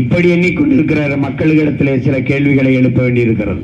இப்படி எண்ணிக்கொண்டிருக்கிற மக்களிடத்திலே சில கேள்விகளை எழுப்ப வேண்டியிருக்கிறது.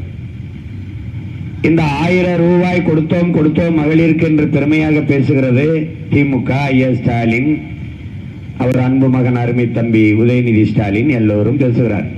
இந்த ஆயிரம் ரூபாய் கொடுத்தோம் கொடுத்தோம் மகளிருக்கு என்று பெருமையாக பேசுகிறது திமுக ஐயா ஸ்டாலின். அவர் அன்பு மகன் அருமை தம்பி உதயநிதி ஸ்டாலின் எல்லோரும் பேசுகிறார்.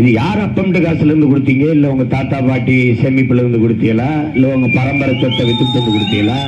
இது யார் அப்பம்ட்டு காசுல இருந்து கொடுத்தீங்க? இல்ல உங்க தாத்தா பாட்டி சேமிப்புல இருந்து கொடுத்தீங்களா? இல்ல உங்க பரம்பரை சொத்தை வித்து வந்து கொடுத்தீங்களா?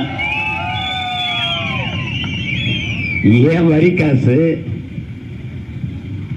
ஏன் வரி காசு?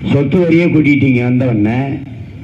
சொத்து வரியே கூட்டிட்டீங்க வந்தவொடனே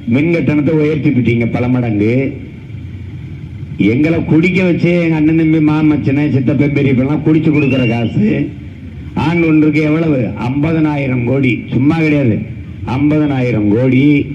மின் கட்டணத்தை உயர்த்தி பல மடங்கு. எங்களை குடிக்க வச்சு எங்கள் அண்ணன் தம்பி மாமச்சனை சித்தப்பன் பெரியப்பெல்லாம் குடிச்சு கொடுக்குற காசு. ஆண்டு ஒன்றுக்கு எவ்வளவு? ஐம்பதனாயிரம் கோடி. சும்மா கிடையாது. ஐம்பதனாயிரம் கோடி.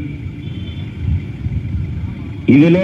இதில்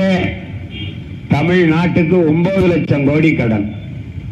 தமிழ்நாட்டுக்கு ஒன்பது லட்சம் கோடி கடன்.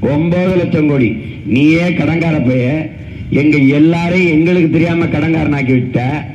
ஒன்பது லட்சம் கோடி. நீயே கடங்கார பைய. எங்க எல்லாரையும் எங்களுக்கு தெரியாம கடங்காரனாக்கி விட்ட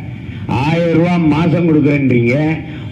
ஆயிரம் ரூபாய் மாசம் கொடுக்குறேன்றீங்க.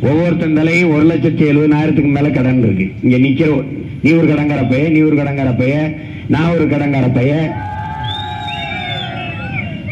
ஒவ்வொருத்தன் தலையும் ஒரு லட்சத்தி எழுபதாயிரத்துக்கு மேல கடன் இருக்கு. இங்க நிக்கிற. நீ ஒரு கடங்கார பைய நீ ஒரு கடங்கார பைய நான் ஒரு கடங்கார பைய.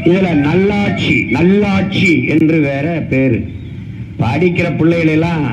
இதுல நல்லாட்சி நல்லாட்சி என்று வேற பேரு. படிக்கிற பிள்ளைகளெல்லாம்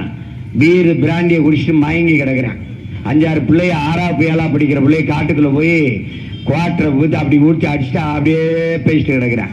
பீர் பிராண்டியை குடிச்சிட்டு மயங்கி கிடக்குறான் அஞ்சாறு பிள்ளைய ஆறாவது ஏழா படிக்கிற பிள்ளைய காட்டுக்குள்ள போய் குவாட்டரை ஊத்தி அப்படி ஊற்றி அடிச்சுட்டா அப்படியே பேசிட்டு கிடக்குறான்.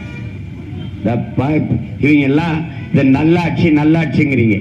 இவங்க எல்லாம் இந்த நல்லாட்சி நல்லாட்சிங்கிறீங்க.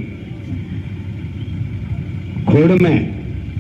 கொடுமை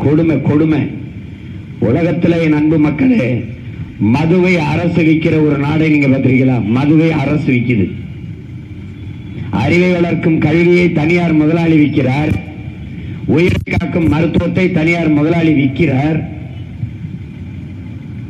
கொடுமை கொடுமை. உலகத்தில் என் அன்பு மக்களே மதுவை அரசு விற்கிற ஒரு நாடை நீங்க பார்த்திருக்கீங்களா? மதுவை அரசு விற்குது அறிவை வளர்க்கும் கல்வியை தனியார் முதலாளி விற்கிறார் உயிரை காக்கும் மருத்துவத்தை தனியார் முதலாளி விற்கிறார்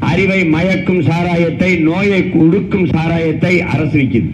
அறிவை மயக்கும் சாராயத்தை நோயை கொடுக்கும் சாராயத்தை அரசு விற்கிது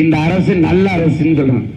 இந்த அரசு நல்ல அரசுன்னு சொல்லணும்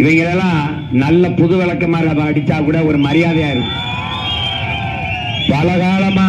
இவங்களெல்லாம் நல்ல புது விளக்கமாக அடிச்சா கூட ஒரு மரியாதையா இருக்கும் பல காலமா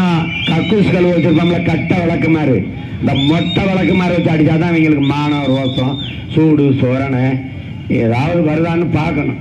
கக்கூஸ் கழுவு வச்சிருப்பாங்கள கட்ட விளக்குமாறு. இந்த மொட்டை விளக்குமாறு வச்சு அடிச்சாதான் இவங்களுக்கு மானம் ரோசம் சூடு சோரணை ஏதாவது வருதான்னு பார்க்கணும்.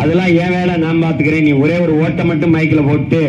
அதெல்லாம் என் வேலை நான் பார்த்துக்கிறேன் நீ ஒரே ஒரு ஓட்டை மட்டும் மைக்கில் போட்டு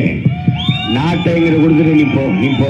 நாட்டை எங்கிட்ட கொடுத்துட்டு நீ போ நீ போ.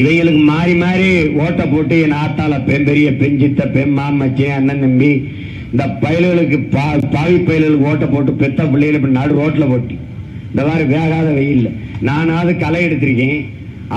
இவங்களுக்கு மாறி மாறி ஓட்டை போட்டு என் ஆத்தால பெண் பெரிய பெஞ்சித்த பெண் மாமச்சி அண்ணன் தம்பி இந்த பயல்களுக்கு பா பாவி பயல்களுக்கு ஓட்டை போட்டு பெத்த பிள்ளைகள் இப்படி நடு ரோட்டில் போட்டு. இந்த மாதிரி வேகாத வெயில் நானாவது களை எடுத்திருக்கேன்.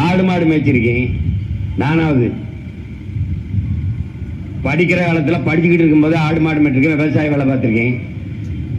ஆடு மாடு மேய்ச்சிருக்கேன். நானாவது படிக்கிற காலத்தில் படிச்சுக்கிட்டு இருக்கும்போது ஆடு மாடு மேய்ச்சிருக்கேன் விவசாய வேலை பார்த்துருக்கேன்.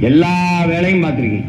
எல்லா வேலையும் பார்த்துருக்கீங்க.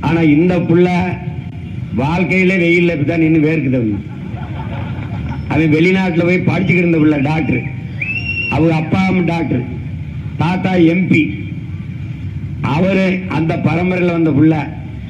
ஆனால் இந்த புள்ள வாழ்க்கையில இப்படி தான் நின்று வேர்க்குது அவனுக்கு. அவன் வெளிநாட்டில் போய் படிச்சுக்கிட்டு இருந்த புள்ள டாக்டர். அவர் அப்பாவும் டாக்டர். தாத்தா எம்பி. அவர் அந்த பரம்பரையில் வந்த புள்ள.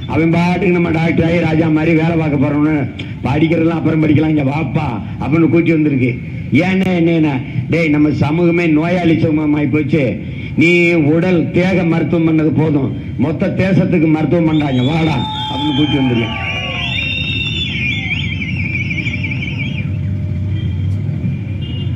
அவன் பாட்டுக்கு நம்ம டாக்டர் ஆகி ராஜா மாதிரி வேலை பார்க்க போகிறோன்னு படிக்கிறதெல்லாம் அப்புறம் படிக்கலாம். இங்க வாப்பா அப்படின்னு கூட்டி வந்திருக்கு. ஏன்னா என்ன டேய் நம்ம சமூகமே நோயாளி சமூகமாய் போச்சு. நீ உடல் தேக மருத்துவம் பண்ணது போதும். மொத்த தேசத்துக்கு மருத்துவம் பண்றாங்க. வாடா அப்படின்னு கூட்டி வந்திருக்கேன்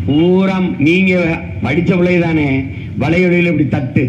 பூரம் நீங்க படிச்ச பிள்ளை தானே வலையொலியில் இப்படி தட்டு.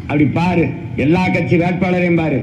அப்படி பாரு எல்லா கட்சி வேட்பாளரையும் பாரு.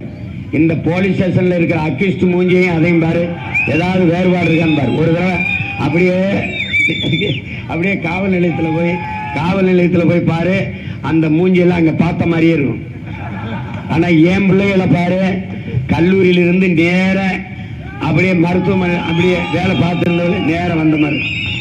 இந்த போலீஸ் ஸ்டேஷன்ல இருக்கிற அக்யூஸ்ட் மூஞ்சியையும் அதையும் பாரு. ஏதாவது வேறுபாடு இருக்கான்னு பாரு. ஒரு தடவை அப்படியே அப்படியே காவல் நிலையத்தில் போய் காவல் நிலையத்தில் போய் பாரு. அந்த மூஞ்சியெல்லாம் அங்கே பார்த்த மாதிரியே இருக்கும். ஆனால் என் பிள்ளைகளை பாரு கல்லூரியிலிருந்து நேராக அப்படியே மருத்துவமனை அப்படியே வேலை பார்த்துருந்தது நேரம் வந்த மாதிரி.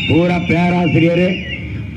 பூரா பேராசிரியர்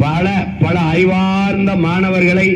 பல பல அறிவார்ந்த மாணவர்களை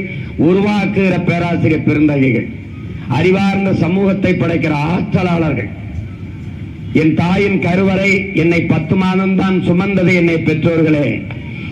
உருவாக்குகிற பேராசிரியர் பெருந்தகைகள். அறிவார்ந்த சமூகத்தை படைக்கிற ஆற்றலாளர்கள். என் தாயின் கருவறை என்னை பத்து மாதம்தான் சுமந்தது என்னை பெற்றோர்களே.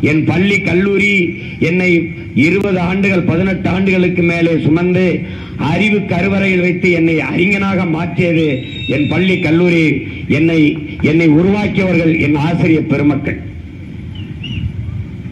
என் பள்ளி கல்லூரி என்னை இருபது ஆண்டுகள் பதினெட்டு ஆண்டுகளுக்கு மேலே சுமந்து அறிவு கருவறையில் வைத்து என்னை அறிஞனாக மாற்றியது என் பள்ளி கல்லூரி. என்னை என்னை உருவாக்கியவர்கள் என் ஆசிரியர் பெருமக்கள்.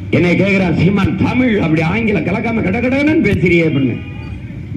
என்னை கேட்கிறான் சீமான் தமிழ் அப்படி ஆங்கில கலக்காம கடகடன்னு பேசுறியே அப்படின்னு.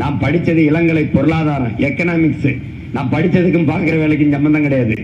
நான் படித்தது இளங்கலை பொருளாதாரம் எக்கனாமிக்ஸு நான் படித்ததுக்கும் பார்க்குற வேலைக்கும் சம்மந்தம் கிடையாது.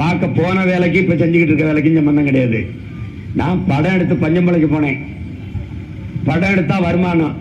பார்க்க போன வேலைக்கு இப்போ செஞ்சுக்கிட்டு இருக்க வேலைக்கும் சம்மந்தம் கிடையாது. நான் படம் எடுத்து பஞ்சம்பலைக்கு போனேன். படம் எடுத்தால் வருமானம்.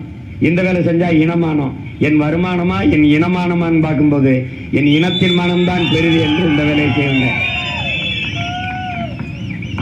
இந்த வேலை செஞ்சால் இனமானம். என் வருமானமா என் இனமானமான்னு பார்க்கும்போது என் இனத்தின் மனம்தான் பெரிது என்று இந்த வேலையை செய்வேன்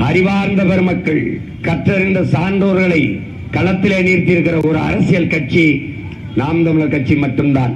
அறிவார்ந்த பெருமக்கள் கற்றறிந்த சான்றோர்களை களத்திலே நிறுத்தியிருக்கிற ஒரு அரசியல் கட்சி நாம் தமிழர் கட்சி மட்டும்தான்.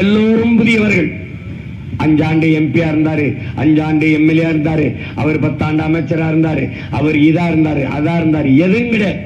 எல்லோரும் புதியவர்கள். அஞ்சாண்டு எம்பியா இருந்தாரு அஞ்சாண்டு எம்எல்ஏ இருந்தாரு அவர் பத்தாண்டு அமைச்சரா இருந்தாரு அவர் இதா இருந்தாரு அதா இருந்தாரு எதுவும் கிடையாது.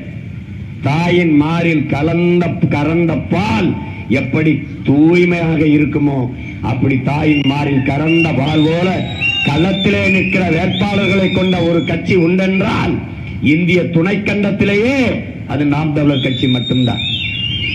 தாயின் மாறில் கலந்த கறந்த பால் எப்படி தூய்மையாக இருக்குமோ அப்படி தாயின் மாறில் கறந்த பால் போல களத்திலே நிற்கிற வேட்பாளர்களை கொண்ட ஒரு கட்சி உண்டென்றால் இந்திய துணைக்கண்டத்திலேயே அது நாம் தமிழர் கட்சி மட்டும்தான்.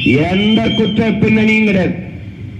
எந்த குற்ற பின்னணியும் கிடையாது.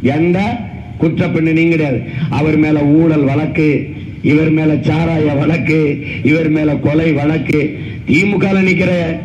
எந்த குற்ற பின்னணியும் கிடையாது. அவர் மேல ஊழல் வழக்கு இவர் மேல சாராய வழக்கு இவர் மேல கொலை வழக்கு திமுக நிக்கிற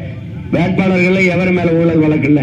வேட்பாளர்கள் எவர் மேல ஊழல் வழக்கு இல்லை?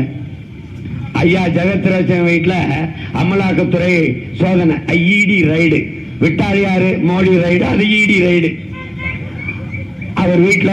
ஐயா ஜெகத்ராஜன் வீட்டுல அமலாக்கத்துறை சோதனை ஐஇடி ரைடு. விட்டார் யாரு? மோடி ரைடு அது இடி ரைடு. அவர் வீட்டுல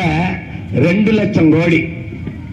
ரெண்டு லட்சம் கோடி.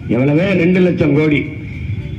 எவ்வளவு? ரெண்டு லட்சம் கோடி.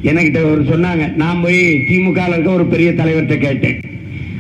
என்கிட்ட ஒரு சொன்னாங்க. நான் போய் திமுக இருக்க ஒரு பெரிய தலைவர்கிட்ட கேட்டேன்.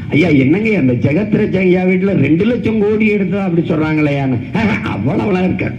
ஐயா என்னங்க அந்த ஜெகத்ரட்சன் ஐயா வீட்டுல ரெண்டு லட்சம் கோடி எடுத்ததா? அப்படி சொல்றாங்களேயான்னு அவ்வளவுலாம் இருக்க.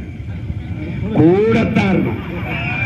கூடத்தான் இருக்கும்.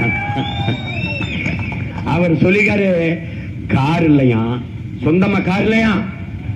அவர் சொல்லிக்காரு கார் இல்லையா? சொந்தமா கார் இல்லையா?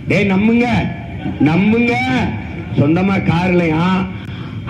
டேய் நம்புங்க. நம்புங்க. சொந்தமா கார் இல்லையா?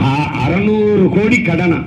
அ- அறுநூறு கோடி கடனா?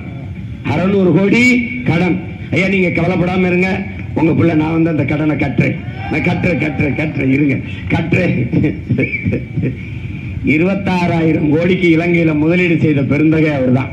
அறுநூறு கோடி கடன். ஐயா நீங்க கவலைப்படாம இருங்க. உங்க பிள்ளை நான் வந்து அந்த கடனை கட்டுறேன். நான் கட்டுறேன் கட்டுறேன் கட்டுறேன். இருங்க. கட்டுறேன். இருபத்தாறாயிரம் கோடிக்கு இலங்கையில முதலீடு செய்த பெருந்தகை அவர்தான்.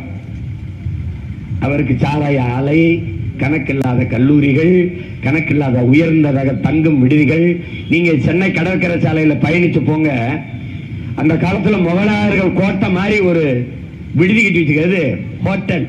அவருக்கு சாராய ஆலை கணக்கில்லாத கல்லூரிகள் கணக்கில்லாத உயர்ந்த ரக தங்கும் விடுதிகள். நீங்க சென்னை கடற்கரை சாலையில பயணிச்சு போங்க. அந்த காலத்துல முகலாயர்கள் கோட்டை மாதிரி ஒரு விடுதி கட்டி வச்சுக்கிறது. ஹோட்டல்.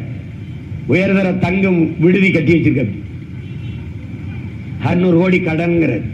உயர்தர தங்கம் விடுதி கட்டி வச்சிருக்க அறுநூறு கோடி கடன்ங்கிறது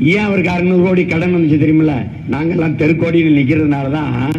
ஏன் அவருக்கு அறுநூறு கோடி கடன் வந்துச்சு தெரியுமில்ல? நாங்கெல்லாம் தெருக்கோடியில் நிற்கிறதுனால தான்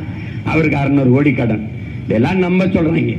அவருக்கு அறுநூறு கோடி கடன். இதெல்லாம் நம்ப சொல்றாங்க.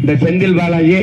இந்த செந்தில் பாலாஜி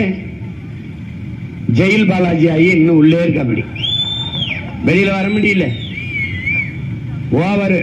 ஜெயில் பாலாஜி ஆகி இன்னும் உள்ளே இருக்க அப்படி வெளியில் வர முடியல. ஓவர்.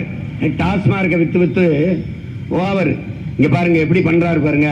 டாஸ்மார்க்கை வித்து வித்து ஓவர். இங்க பாருங்க எப்படி பண்றாரு பாருங்க.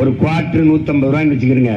ஒரு குவார்ட்ரு நூற்றம்பது ரூபாய்ன்னு வச்சுக்கிறீங்க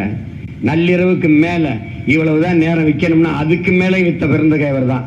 நள்ளிரவுக்கு மேலே இவ்வளவு தான் நேரம் விற்கணும்னா அதுக்கு மேலே வித்த பிறந்த கைவர் தான்.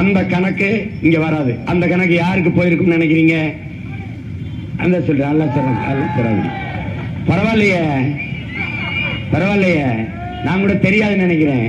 அந்த கணக்கு இங்கே வராது. அந்த கணக்கு யாருக்கு போயிருக்கும்னு நினைக்கிறீங்க? அந்த சொல்கிறேன் நல்லா சொல்றேன் பரவாயில்லையே பரவாயில்லையே. நான் கூட தெரியாதுன்னு நினைக்கிறேன்.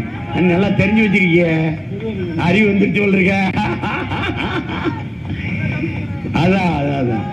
நல்லா தெரிஞ்சு வச்சிருக்கிய. அறிவு வந்துட்டு சொல்றீங்க அதான் அதான் அதான்.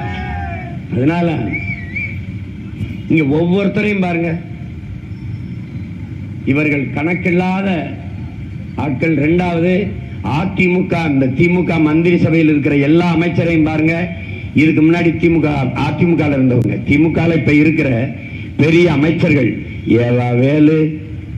அதனால இங்க ஒவ்வொருத்தரையும் பாருங்க. இவர்கள் கணக்கில்லாத ஆட்கள் ரெண்டாவது அதிமுக இந்த திமுக மந்திரி சபையில் இருக்கிற எல்லா அமைச்சரையும் பாருங்க. இதுக்கு முன்னாடி திமுக அதிமுக இருந்தவங்க. திமுக இப்ப இருக்கிற பெரிய அமைச்சர்கள் ஏவா வேலு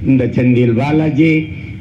இந்த செந்தில் பாலாஜி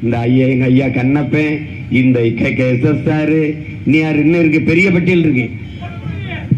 இந்த ஐயா எங்க ஐயா கண்ணப்பன் இந்த K K S S sir நீ யார்? இன்னும் இருக்கு பெரிய பட்டியல் இருக்கு.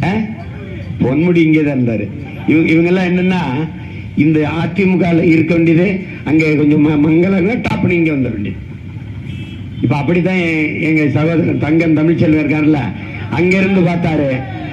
ஆ? பொன்முடி இங்கே தான் இருந்தாரு. இவங்க இவங்க எல்லாம் என்னன்னா இந்த அதிமுக இருக்க வேண்டியது அங்கே கொஞ்சம் ம- டாப்னு இங்கே வந்துட வேண்டியது. இப்போ அப்படித்தான் எ- எங்க சகோதரன் தங்கம் தமிழ்ச்செல்வன் இருக்காருல்ல அங்கேருந்து பார்த்தாரு.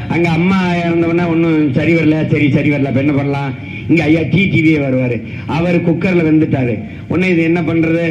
அங்கே அம்மா இறந்தவொடனே ஒன்றும் சரி வரல சரி சரி வரல இப்போ என்ன பண்ணலாம்? இங்கே ஐயா டி டிவியே வருவார். அவர் குக்கரில் வந்துட்டார். உடனே இது என்ன பண்ணுறது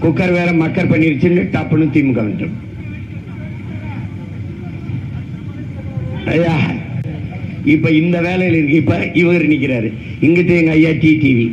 குக்கர் வேற மக்கர் பண்ணிருச்சுன்னு டப்புன்னு திமுக வந்துட்டோம் ஐயா இப்ப இந்த வேலையில் இருக்கு. இப்ப இவர் நிக்கிறாரு. இங்கிட்ட எங்க ஐயா டி டிவி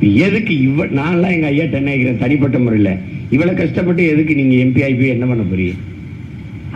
எதுக்கு இவ நான்லாம் எங்க ஐயா நினைக்கிறேன் தனிப்பட்ட முறையில். இவ்வளவு கஷ்டப்பட்டு எதுக்கு நீங்க எம்பி ஆகி போய் என்ன பண்ண போறீங்க?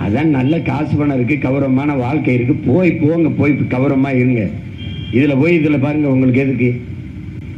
அதான் நல்ல காசு பணம் இருக்கு கௌரவமான வாழ்க்கை இருக்கு. போய் போங்க போய் கௌரவமா இருங்க. இதுல போய் இதுல பாருங்க உங்களுக்கு எதுக்கு?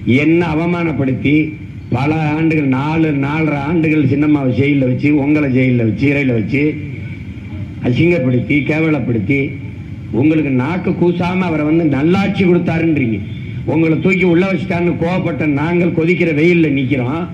என்ன அவமானப்படுத்தி பல ஆண்டுகள் நாலு நாலரை ஆண்டுகள் சின்னம்மாவை ஜெயிலில் வச்சு உங்களை ஜெயிலில் வச்சு சிறையில் வச்சு அசிங்கப்படுத்தி கேவலப்படுத்தி உங்களுக்கு நாக்கு கூசாம அவரை வந்து நல்லாட்சி கொடுத்தாருன்றீங்க. உங்களை தூக்கி உள்ள வச்சுட்டான்னு கோவப்பட்ட நாங்கள் கொதிக்கிற வெயில்ல நிக்கிறோம்.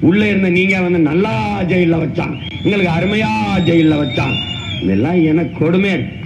உள்ள இருந்த நீங்க வந்து நல்லா ஜெயில வச்சான் எங்களுக்கு அருமையா ஜெயில வச்சான் இதெல்லாம் எனக்கு கொடுமையா இருக்கு.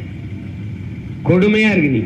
கொடுமையா இருக்கு நீ.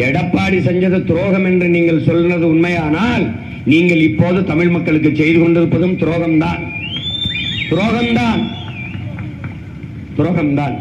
எடப்பாடி செஞ்சது துரோகம் என்று நீங்கள் சொல்றது உண்மையானால் நீங்கள் இப்போது தமிழ் மக்களுக்கு செய்து கொண்டிருப்பதும் துரோகம்தான். துரோகம்தான். துரோகம்தான்.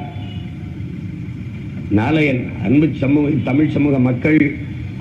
நாளை என் அன்பு சமூக தமிழ் சமூக மக்கள்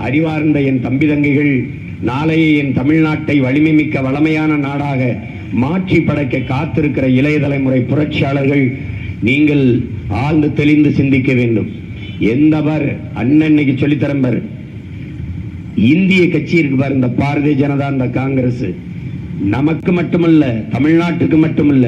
அறிவார்ந்த என் தம்பி தங்கைகள் நாளைய என் தமிழ்நாட்டை வலிமை மிக்க வளமையான நாடாக மாற்றி படைக்க காத்திருக்கிற இளைய தலைமுறை புரட்சியாளர்கள் நீங்கள் ஆழ்ந்து தெளிந்து சிந்திக்க வேண்டும். எந்தவர் அண்ணன்னைக்கு அண்ணன் சொல்லித்தரம் பாரு. இந்திய கட்சி இருக்கு பாரு இந்த பாரதிய ஜனதா இந்த காங்கிரஸ். நமக்கு மட்டுமல்ல தமிழ்நாட்டுக்கு மட்டுமல்ல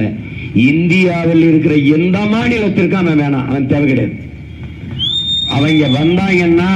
இந்தியாவில் இருக்கிற எந்த மாநிலத்திற்கும் அவன் வேணாம். அவன் தேவை கிடையாது. அவங்க வந்தாங்கன்னா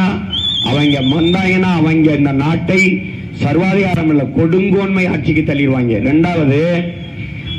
அவங்க வந்தாங்கன்னா அவங்க இந்த நாட்டை சர்வாதிகாரம் இல்ல கொடுங்கோன்மை ஆட்சிக்கு தள்ளிடுவாங்க. ரெண்டாவது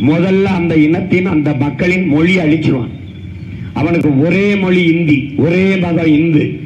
முதல்ல அந்த இனத்தின் அந்த மக்களின் மொழி அழிச்சிருவான். அவனுக்கு ஒரே மொழி இந்தி ஒரே மதம் இந்து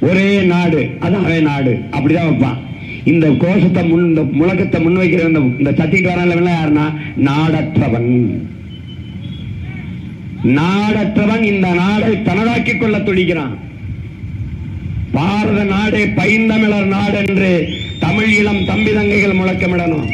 ஒரே நாடு அது அவன் நாடு. அப்படிதான் வைப்பான். இந்த கோஷத்தை முன் இந்த முழக்கத்தை முன்வைக்கிற இந்த இந்த சத்திட்டு வரான் யாருன்னா நாடற்றவன். நாடற்றவன் இந்த நாடை தனதாக்கிக் கொள்ள துடிக்கிறான். பாரத நாடே பைந்தமிழர் நாடு என்று தமிழ் இளம் தம்பி தங்கைகள் முழக்கமிடணும்.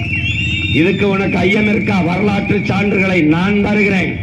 இதுக்கு உனக்கு ஐயம் இருக்கா? வரலாற்று சான்றுகளை நான் தருகிறேன்.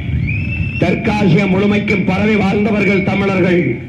தெற்காசிய முழுமைக்கும் பரவி வாழ்ந்தவர்கள் தமிழர்கள்.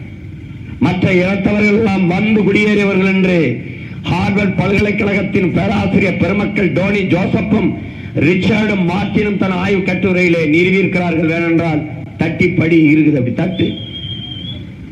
மற்ற இனத்தவர்கள் எல்லாம் வந்து குடியேறியவர்கள் என்று ஹார்வர்ட் பல்கலைக்கழகத்தின் பேராசிரியர் பெருமக்கள் டோனி ஜோசப்பும் ரிச்சர்டும் மார்ட்டினும் தன் ஆய்வு கட்டுரையிலே நிறுவியிருக்கிறார்கள். வேணென்றால் தட்டி படி இருக்குது அப்படி தட்டு.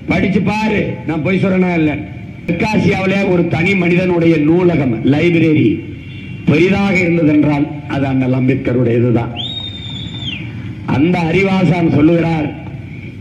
படிச்சு பாரு நான் போய் சொல்றேனா இல்ல? தெற்காசியாவிலே ஒரு தனி மனிதனுடைய நூலகம் லைப்ரரி. பெரிதாக இருந்ததென்றால் அது அண்ணல் அம்பேத்கருடைய இதுதான். அந்த அறிவாசான் சொல்லுகிறார்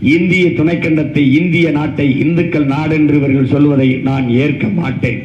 இந்திய துணைக்கண்டத்தை இந்திய நாட்டை இந்துக்கள் நாடு என்று இவர்கள் சொல்வதை நான் ஏற்க மாட்டேன்.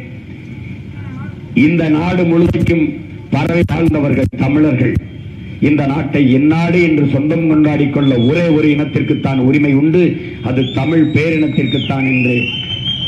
இந்த நாடு முழுமைக்கும் பறவை வாழ்ந்தவர்கள் தமிழர்கள். இந்த நாட்டை என்னாடு என்று சொந்தம் கொண்டாடி கொள்ள ஒரே ஒரு இனத்திற்குத்தான் உரிமை உண்டு. அது தமிழ் பேரினத்திற்குத்தான் என்று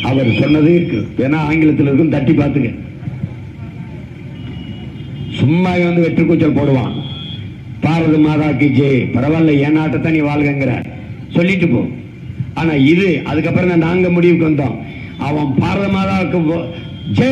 அவர் சொன்னது இருக்கு. ஏன்னா ஆங்கிலத்தில் இருக்கும் தட்டி பார்த்துங்க. சும்மா வந்து வெற்றி கூச்சல் போடுவான். பாரத மாதா கி ஜே. பரவாயில்ல என் நாட்டை நீ வாழ்கங்கிற சொல்லிட்டு போ. ஆனா இது அதுக்கப்புறம் தான் நாங்க முடிவுக்கு வந்தோம். அவன் பாரத மாதாவுக்கு ஜே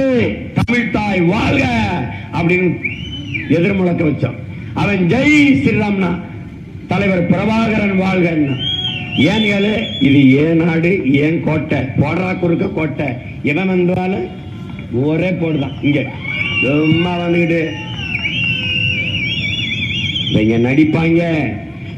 தமிழ் தாய் வாழ்க! அப்படின்னு எதிர்முழக்க வச்சான். அவன் ஜெய் ஸ்ரீராம்னா. தலைவர் பிரபாகரன் வாழ்கன்னா ஏன் கேளு? இது ஏன் நாடு ஏன் கோட்டை? போடுறா குறுக்க கோட்டை. இவன் வந்தாலும் ஒரே போடுதான். இங்க. சும்மா வந்துக்கிட்டு. இவங்க நடிப்பாங்க.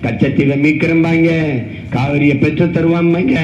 கச்சத்தில மீக்கிறம்பாங்க காவிரியை பெற்று தருவாங்க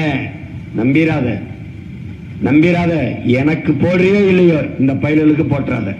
நம்பிராத. நம்பிராத எனக்கு போடுறியோ இல்லையோ? இந்த பயலுக்கு போட்டுறாத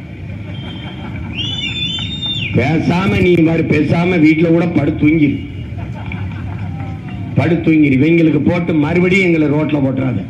பேசாம நீ மாதிரி பேசாம வீட்டுல கூட படு தூங்கிரு. படு தூங்கிரு. இவங்களுக்கு போட்டு மறுபடியும் எங்களை ரோட்ல போட்டுறாத.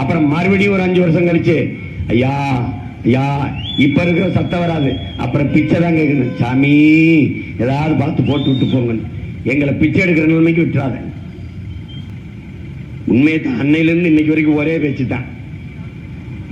அப்புறம் மறுபடியும் ஒரு அஞ்சு வருஷம் கழிச்சு ஐயா ஐயா இப்ப இருக்கிற சத்தம் வராது. அப்புறம் பிச்சை தான் கேட்குது சாமி ஏதாவது பார்த்து போட்டு விட்டு போங்க எங்களை பிச்சை எடுக்கிற நிலைமைக்கு விட்டுறாத. உண்மையை தான். அன்னையிலேருந்து இன்னைக்கு வரைக்கும் ஒரே பேச்சு தான்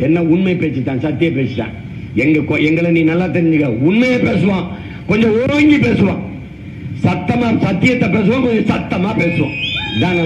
என்ன உண்மை பேச்சு தான் சத்திய பேச்சு தான் எங்க எங்களை நீ நல்லா தெரிஞ்சுக்க. உண்மையை பேசுவான். கொஞ்சம் ஓங்கி பேசுவான் சத்தமா சத்தியத்தை பேசுவோம் கொஞ்சம் சத்தமா பேசுவோம். இதான்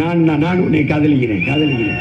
நான் நான் உன்னை காதலிக்கிறேன் காதலிக்கிறேன்.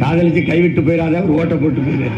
காதலிச்சு கைவிட்டு போயிடாத ஒரு ஓட்ட போட்டு போயிரு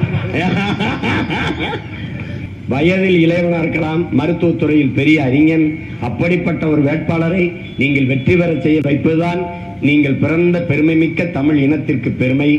வயதில் இளையவனா இருக்கலாம் மருத்துவத்துறையில் பெரிய அறிஞன் அப்படிப்பட்ட ஒரு வேட்பாளரை நீங்கள் வெற்றி பெற செய்ய வைப்பதுதான் நீங்கள் பிறந்த பெருமை மிக்க தமிழ் இனத்திற்கு பெருமை.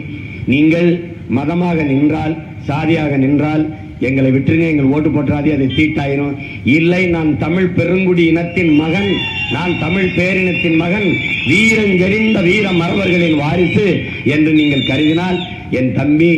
நீங்கள் மதமாக நின்றால் சாதியாக நின்றால் எங்களை விட்டுருங்க எங்கள் ஓட்டு போட்டுறாதே அது தீட்டாயிரும் இல்லை நான் தமிழ் பெருங்குடி இனத்தின் மகன் நான் தமிழ் பேரினத்தின் மகன் வீரஞ்செறிந்த வீர மறவர்களின் வாரிசு என்று நீங்கள் கருதினால் என் தம்பி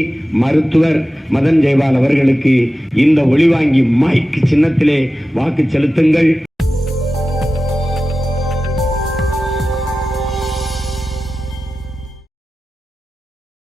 மருத்துவர் மதன் ஜெய்பால் அவர்களுக்கு இந்த ஒளிவாங்கி மைக் சின்னத்திலே வாக்கு செலுத்துங்கள்.